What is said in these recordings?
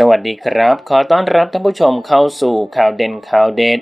สวัสดีครับ ขอต้อนรับท่านผู้ชมเข้าสู่ข่าวเด่นข่าวเด็ด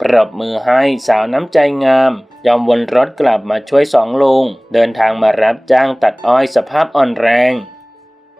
ปรบมือให้สาวน้ำใจงาม ยอมวนรถกลับมาช่วยสองลุง เดินทางมารับจ้างตัดอ้อยสภาพอ่อนแรง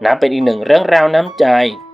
นับเป็นอีกหนึ่งเรื่องราวน้ำใจ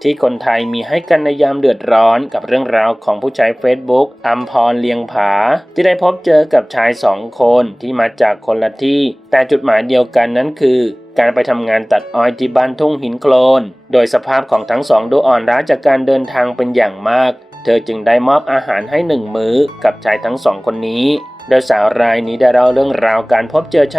ที่คนไทยมีให้กันในยามเดือดร้อนกับเรื่องราวของผู้ใช้เฟซบุ๊กอัมพรเลียงผา ที่ได้พบเจอกับชายสองคนที่มาจากคนละที่ แต่จุดหมายเดียวกันนั้นคือ การไปทำงานตัดอ้อยที่บ้านทุ่งหินโคลน โดยสภาพของทั้งสองดูอ่อนร้าจากการเดินทางเป็นอย่างมาก เธอจึงได้มอบอาหารให้หนึ่งมื้อกับชายทั้งสองคนนี้ โดยสาวรายนี้ได้เล่าเรื่องราวการพบเจอช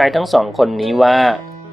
ายทั้งสองคนนี้ว่า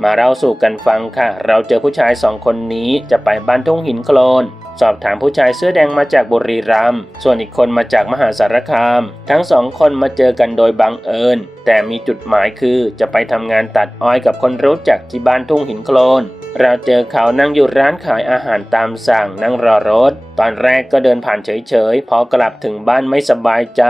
มาเล่าสู่กันฟังค่ะ เราเจอผู้ชายสองคนนี้จะไปบ้านทุ่งหินโคลน สอบถามผู้ชายเสื้อแดงมาจากบุรีรัมย์ส่วนอีกคนมาจากมหาสารคาม ทั้งสองคนมาเจอกันโดยบังเอิญ แต่มีจุดหมายคือจะไปทำงานตัดอ้อยกับคนรู้จักที่บ้านทุ่งหินโคลนเราเจอเขานั่งอยู่ร้านขายอาหารตามสั่งนั่งรอรถ ตอนแรกก็เดินผ่านเฉยๆ พอกลับถึงบ้านไม่สบายใจ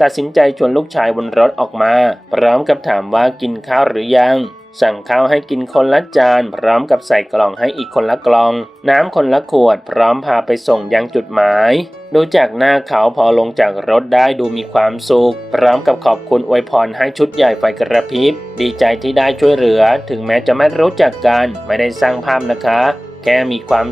ตัดสินใจชวนลูกชายบนรถออกมา พร้อมกับถามว่ากินข้าวหรือยัง สั่งข้าวให้กินคนละจาน พร้อมกับใส่กล่องให้อีกคนละกล่อง น้ำคนละขวด พร้อมพาไปส่งยังจุดหมาย ดูจากหน้าเขาพอลงจากรถได้ดูมีความสุข พร้อมกับขอบคุณอวยพรให้ชุดใหญ่ไฟกระพริบ ดีใจที่ได้ช่วยเหลือ ถึงแม้จะไม่รู้จักกัน ไม่ได้สร้างภาพนะคะ แค่มีความ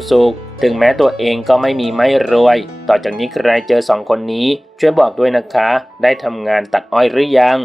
สุข ถึงแม้ตัวเองก็ไม่มีไม่รวย ต่อจากนี้ใครเจอสองคนนี้ ช่วยบอกด้วยนะคะ ได้ทำงานตัดอ้อยหรือยัง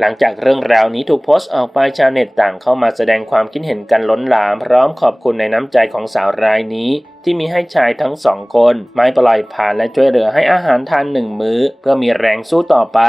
หลังจากเรื่องราวนี้ถูกโพสต์ออกไปชาวเน็ตต่างเข้ามาแสดงความคิดเห็นกันล้นหลาม พร้อมขอบคุณในน้ำใจของสาวรายนี้ ที่มีให้ชายทั้งสองคน ไม่ปล่อยผ่านและช่วยเหลือให้อาหารทานหนึ่งมื้อ เพื่อมีแรงสู้ต่อไป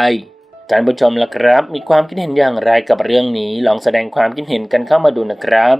ท่านผู้ชมล่ะครับ มีความคิดเห็นอย่างไรกับเรื่องนี้ ลองแสดงความคิดเห็นกันเข้ามาดูนะครับ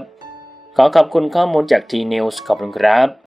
ขอขอบคุณข้อมูลจากทีนิวส์ขอบคุณครับ